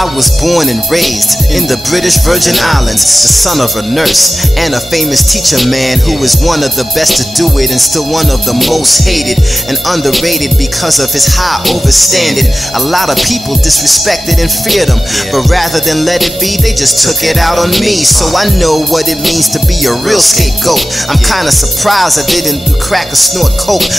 I was born and raised in the British Virgin Islands, the son of a nurse and a famous teacher man who is one of the best to do it and still one of the most hated and underrated because of his high overstanding. A lot of people disrespected and feared him, but rather than let it be, they just took it out on me. So I know what it means to be a real scapegoat. I'm kinda surprised I didn't do crack or snort coke,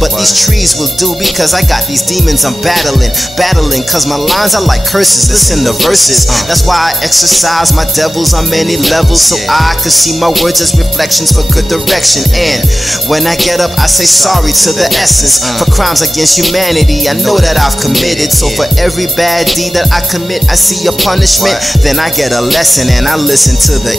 but these trees will do because I got these demons I'm battling, battling, cause my lines are like curses. Listen to verses. Uh. That's why I exercise my devils on many levels so I could see my words as reflections for good direction. And when I get up, I say sorry to the essence uh. for crimes against humanity. I know that I've committed. So for every bad deed that I commit, I see a punishment. Then I get a lesson and I listen to the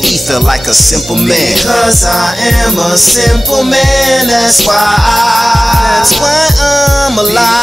ether like a simple man. Because I am a simple man, that's why I. That's why I'm alive.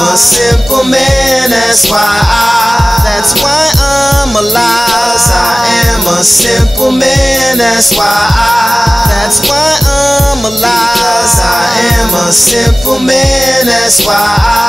A simple man, that's why I. That's why I'm alive. Because I am a simple man, that's why I. That's why I'm alive. Because I am a simple man, that's why I.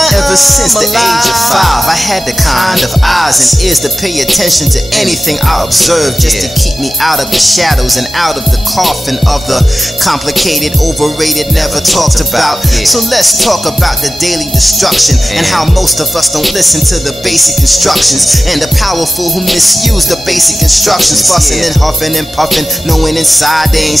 Ever since the age of five, I had the kind of eyes and ears to pay attention to anything I observed, just to keep me out of the shadows and out of the coffin of the complicated, overrated, never talked about. So let's talk about the daily destruction and how most of us don't listen to the basic instructions. And the powerful who misuse the basic instructions, fussing and huffing and puffing, knowing inside they ain't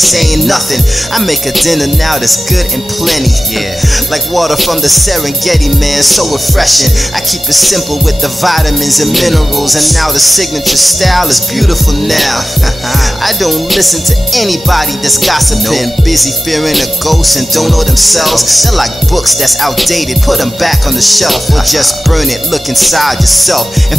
saying nothing. I make a dinner now that's good and plenty, yeah, like water from the Serengeti, man, so refreshing. I keep it simple with the vitamins and minerals, and now the signature style is beautiful now. I don't listen to anybody that's gossiping, busy fearing a ghost and don't know themselves. They're like books that's outdated, put them back on the shelf, or uh-huh. just burn it, look inside yourself, and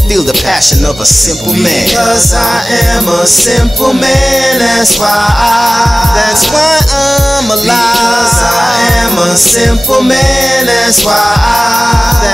feel the passion of a simple man. Because I am a simple man, that's why I. That's why I'm alive. Because I am a simple man, that's why I.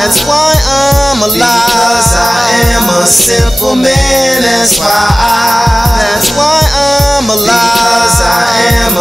That's why I'm alive. Because I am a simple man, that's why I. That's why I'm alive.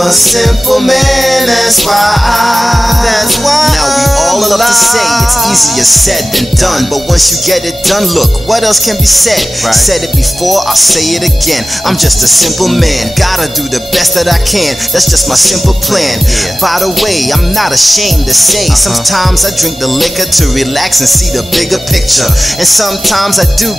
Because I am a simple man, that's why I. That's why now we all love to say it's easier said than done, but once you get it done, look what else can be said. Said it before, I'll say it again. I'm just a simple man, gotta do the best that I can. That's just my simple plan. Yeah. By the way, I'm not ashamed to say uh-huh. sometimes I drink the liquor to relax and see the bigger picture, and sometimes I do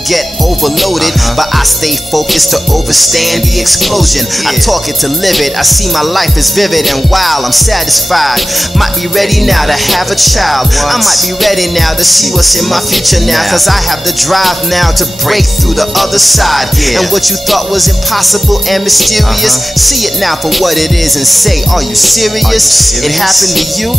get overloaded, uh-huh. but I stay focused to overstand the explosion. I talk it to live it. I see my life is vivid and wild. I'm satisfied. Might be ready now to have a child. I might be ready now to see what's in my future now. Cause I have the drive now to break through the other side. And what you thought was impossible and mysterious, uh-huh. see it now for what it is and say, Are you serious? It happened to you,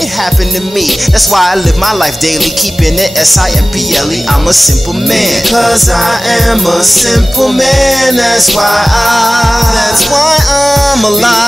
it happened to me. That's why I live my life daily, keeping it S I M P L E. I'm a simple man. Because I am a simple man, that's why I. That's why I'm alive.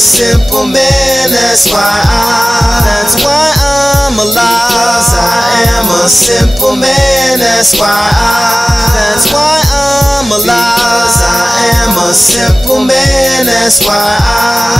Simple man, that's why I. That's why I'm alive. Because I am a simple man, that's why I. That's why I'm alive. Because I am a simple man, that's why I.